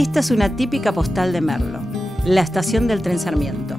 Esta es una típica postal de Merlo, la estación del tren Sarmiento.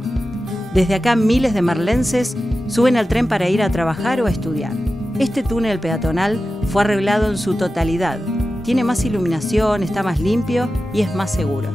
Desde acá miles de merlenses suben al tren para ir a trabajar o a estudiar. Este túnel peatonal fue arreglado en su totalidad. Tiene más iluminación, está más limpio y es más seguro.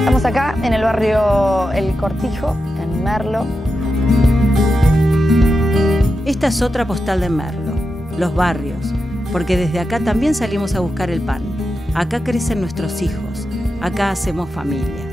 Estamos acá en el barrio El Cortijo, en Merlo. Esta es otra postal de Merlo, los barrios, porque desde acá también salimos a buscar el pan. Acá crecen nuestros hijos, acá hacemos familia.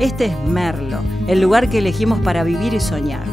Este es Merlo, el lugar que elegimos para vivir y soñar.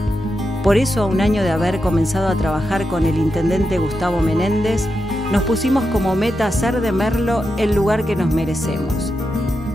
Por eso, a un año de haber comenzado a trabajar con el intendente Gustavo Menéndez, nos pusimos como meta hacer de Merlo el lugar que nos merecemos.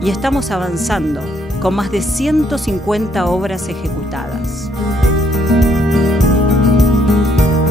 Y estamos avanzando, con más de 150 obras ejecutadas.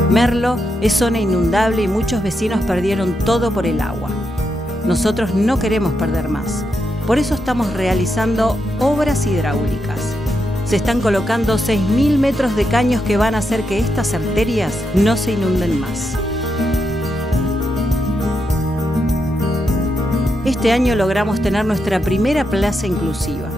Merlo es zona inundable y muchos vecinos perdieron todo por el agua. Nosotros no queremos perder más. Por eso estamos realizando obras hidráulicas. Se están colocando 6.000 metros de caños que van a hacer que estas arterias no se inunden más. Este año logramos tener nuestra primera plaza inclusiva,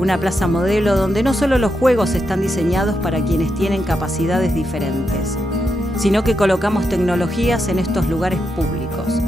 una plaza modelo donde no solo los juegos están diseñados para quienes tienen capacidades diferentes, sino que colocamos tecnologías en estos lugares públicos,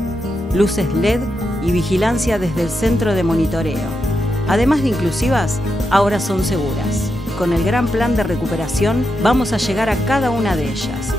luces LED y vigilancia desde el centro de monitoreo. Además de inclusivas, ahora son seguras. Con el gran plan de recuperación vamos a llegar a cada una de ellas.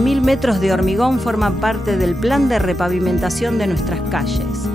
Mil metros de hormigón forman parte del plan de repavimentación de nuestras calles.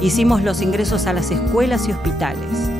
Hicimos los ingresos a las escuelas y hospitales.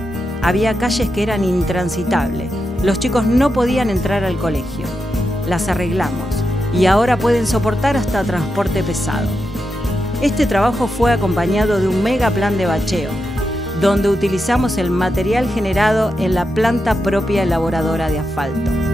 Había calles que eran intransitables. Los chicos no podían entrar al colegio las arreglamos y ahora pueden soportar hasta transporte pesado. Este trabajo fue acompañado de un mega plan de bacheo, donde utilizamos el material generado en la planta propia elaboradora de asfalto.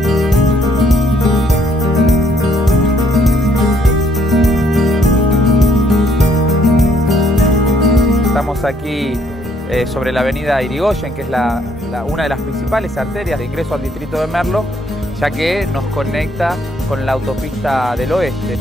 Aquí eh, sobre la avenida Irigoyen, que es una de las principales arterias de ingreso al distrito de Merlo, ya que nos conecta con la autopista del oeste.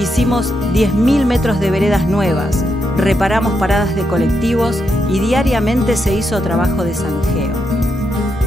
Hicimos 10.000 metros de veredas nuevas, reparamos paradas de colectivos y diariamente se hizo trabajo de zanjeo.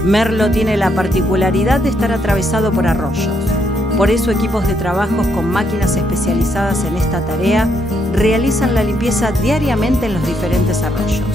Merlo tiene la particularidad de estar atravesado por arroyos. Por eso equipos de trabajos con máquinas especializadas en esta tarea realizan la limpieza diariamente en los diferentes arroyos.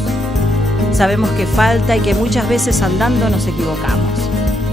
Sabemos que falta y que muchas veces andando nos equivocamos,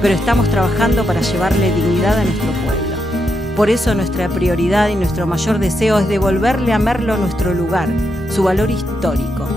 pero estamos trabajando para llevarle dignidad a nuestro pueblo. Por eso nuestra prioridad y nuestro mayor deseo es devolverle a Merlo nuestro lugar, su valor histórico.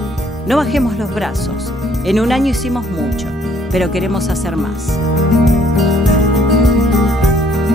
No bajemos los brazos. En un año hicimos mucho, pero queremos hacer más.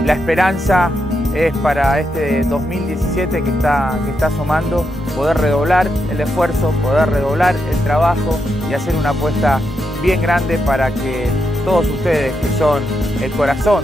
La esperanza es para este 2017 que está, que está asomando poder redoblar el esfuerzo, poder redoblar el trabajo y hacer una apuesta bien grande para que todos ustedes que son el corazón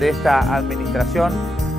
de esta administración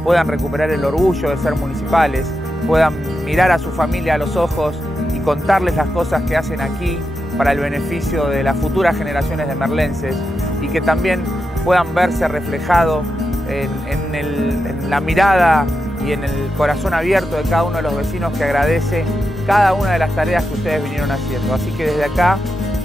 puedan recuperar el orgullo de ser municipales, puedan mirar a su familia a los ojos y contarles las cosas que hacen aquí para el beneficio de las futuras generaciones de merlenses y que también puedan verse reflejado en, la mirada y en el corazón abierto de cada uno de los vecinos que agradece cada una de las tareas que ustedes vinieron haciendo. Así que desde acá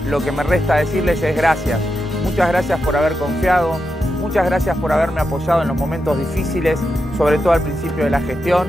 lo que me resta decirles es gracias. Muchas gracias por haber confiado, muchas gracias por haberme apoyado en los momentos difíciles, sobre todo al principio de la gestión.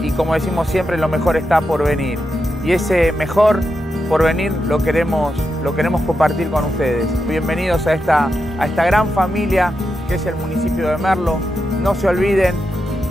Y como decimos siempre, lo mejor está por venir. Y ese mejor por venir lo queremos, lo queremos compartir con ustedes. Bienvenidos a esta, a esta gran familia es el municipio de Merlo. No se olviden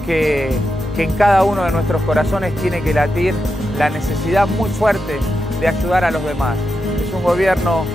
que, que en cada uno de nuestros corazones tiene que latir la necesidad muy fuerte de ayudar a los demás. Es un gobierno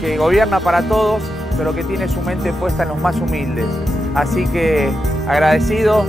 que gobierna para todos, pero que tiene su mente puesta en los más humildes. Así que agradecido,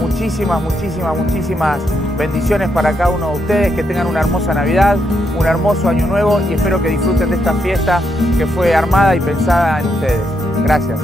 muchísimas, muchísimas, muchísimas bendiciones para cada uno de ustedes, que tengan una hermosa Navidad, un hermoso Año Nuevo y espero que disfruten de esta fiesta que fue armada y pensada en ustedes. Gracias.